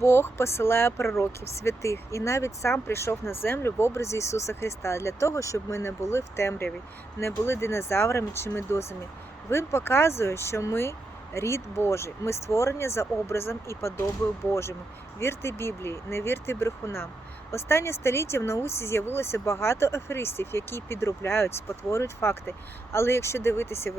Бог посилає пророків, святих і навіть сам прийшов на землю в образі Ісуса Христа для того, щоб ми не були в темряві, не були динозаврами чи медузами. Він показує, що ми рід Божий, ми створені за образом і подобою Божими. Вірте Біблії, не вірте брехунам. Останнє століття в науці з'явилося багато аферистів, які підробляють, спотворюють факти. Але якщо дивитися в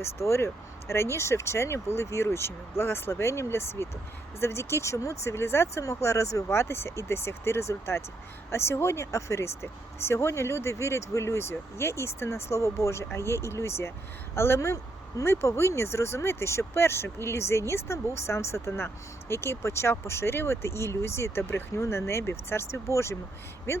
історію, раніше вчені були віруючими, благословенням для світу, завдяки чому цивілізація могла розвиватися і досягти результатів. А сьогодні аферисти. Сьогодні люди вірять в ілюзію. Є істина, слово Боже, а є ілюзія. Але ми, ми повинні зрозуміти, що першим ілюзіоністом був сам сатана, який почав поширювати ілюзії та брехню на небі в царстві Божому. Він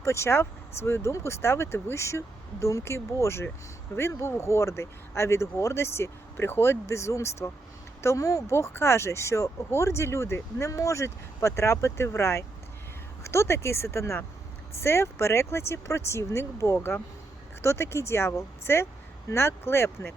почав свою думку ставити вищу думки Божої. Він був гордий, а від гордості приходить безумство. Тому Бог каже, що горді люди не можуть потрапити в рай. Хто такий сатана? Це в перекладі противник Бога. Хто такий дьявол? Це наклепник.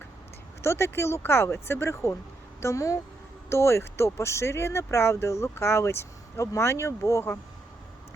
Хто такий лукавий? Це брехун. Тому той, хто поширює неправду, лукавить, обманює Бога,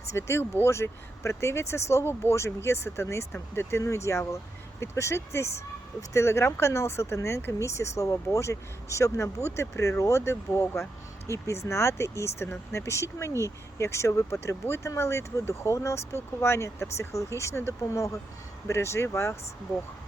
святих Божий, противиться Слову Божим, є сатанистом, дитиною дьявола. Підпишіться в телеграм-канал Сатаненка Місія Слово Боже, щоб набути природи Бога і пізнати істину. Напишіть мені, якщо ви потребуєте молитви, духовного спілкування та психологічної допомоги. Бережи вас Бог.